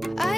I